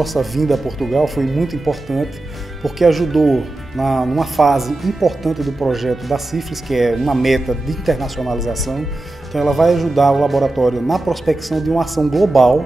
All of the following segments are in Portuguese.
nossa vinda a Portugal foi muito importante, porque ajudou na, numa fase importante do projeto da sífilis, que é uma meta de internacionalização. Então, ela vai ajudar o laboratório na prospecção de uma ação global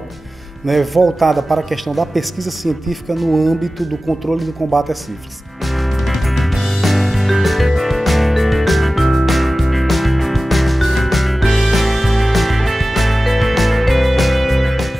né, voltada para a questão da pesquisa científica no âmbito do controle e do combate à sífilis.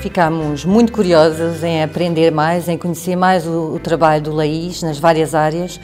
Ficamos muito curiosos em aprender mais, em conhecer mais o, o trabalho do Laís nas várias áreas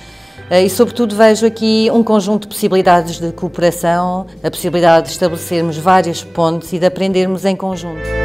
eh, e, sobretudo, vejo aqui um conjunto de possibilidades de cooperação, a possibilidade de estabelecermos vários pontos e de aprendermos em conjunto.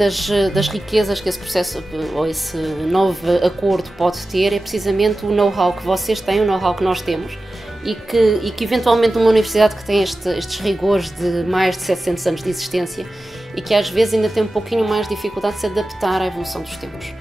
Das, das riquezas que esse processo ou esse novo acordo pode ter é precisamente o know-how que vocês têm, o know-how que nós temos e que, e que eventualmente uma universidade que tem este, estes rigores de mais de 700 anos de existência e que às vezes ainda tem um pouquinho mais de dificuldade de se adaptar à evolução dos tempos.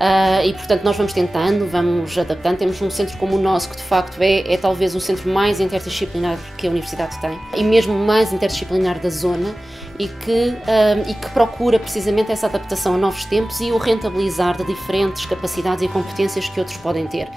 Uh, e portanto nós vamos tentando, vamos adaptando. Temos um centro como o nosso que de facto é, é talvez o centro mais interdisciplinar que a universidade tem e mesmo mais interdisciplinar da zona e que, uh, e que procura precisamente essa adaptação a novos tempos e o rentabilizar de diferentes capacidades e competências que outros podem ter.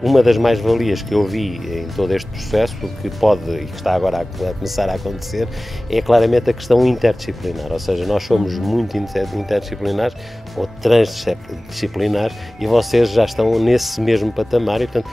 Uma das mais-valias que eu vi em todo este processo, que pode e que está agora a, começar a acontecer, é claramente a questão interdisciplinar. Ou seja, nós somos muito interdisciplinares ou transdisciplinares e vocês já estão nesse mesmo patamar e, portanto,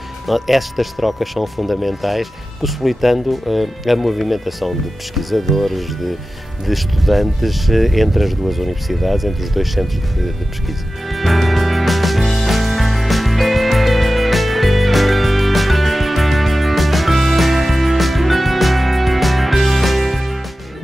estas trocas são fundamentais, possibilitando uh, a movimentação de pesquisadores, de, de estudantes uh, entre as duas universidades, entre os dois centros de, de pesquisa.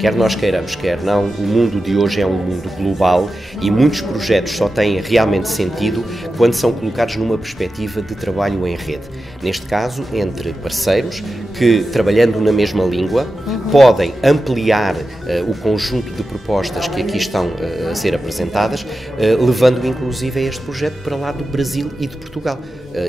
Quer nós queiramos, quer não, o mundo de hoje é um mundo global e muitos projetos só têm realmente sentido quando são colocados numa perspectiva de trabalho em rede. Neste caso, entre parceiros que, trabalhando na mesma língua, podem ampliar uh, o conjunto de propostas que aqui estão uh, a ser apresentadas, uh, levando inclusive este projeto para lá do Brasil e de Portugal,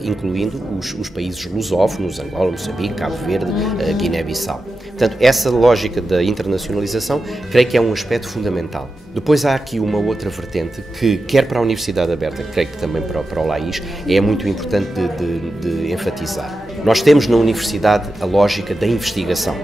incluindo os, os, países lusófonos, Angola, Moçambique, Cabo Verde, Guiné-Bissau. Portanto, essa lógica da internacionalização creio que é um aspecto fundamental. Depois há aqui uma outra vertente que, quer para a Universidade Aberta, creio que também para, para o LAIS, é muito importante de, de, de enfatizar. Nós temos na Universidade a lógica da investigação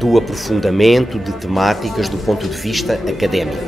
do aprofundamento de temáticas do ponto de vista académico.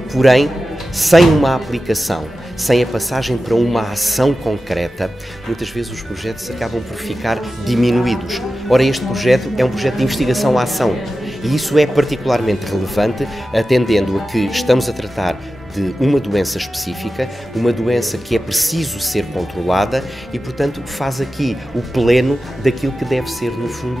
Porém, sem uma aplicação, sem a passagem para uma ação concreta, muitas vezes os projetos acabam por ficar diminuídos. Ora, este projeto é um projeto de investigação-ação. E isso é particularmente relevante, atendendo a que estamos a tratar de uma doença específica, uma doença que é preciso ser controlada e, portanto, faz aqui o pleno daquilo que deve ser, no fundo,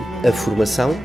a formação,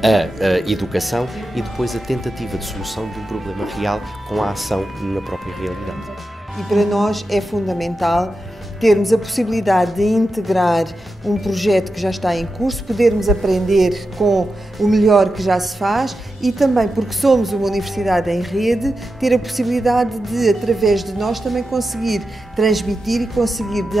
a, a educação e depois a tentativa de solução de um problema real com a ação na própria realidade. E para nós é fundamental termos a possibilidade de integrar um projeto que já está em curso, podermos aprender com o melhor que já se faz e também, porque somos uma universidade em rede, ter a possibilidade de, através de nós, também conseguir transmitir e conseguir, de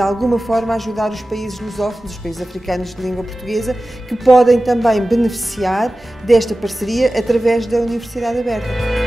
alguma forma, ajudar os países lusófonos, os países africanos de língua portuguesa, que podem também beneficiar desta parceria através da Universidade Aberta.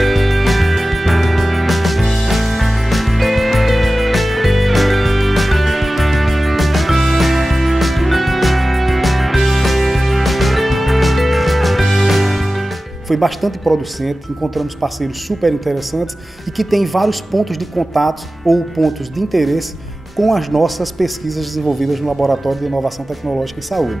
Foi bastante producente, encontramos parceiros super interessantes e que têm vários pontos de contato ou pontos de interesse com as nossas pesquisas desenvolvidas no Laboratório de Inovação Tecnológica em Saúde.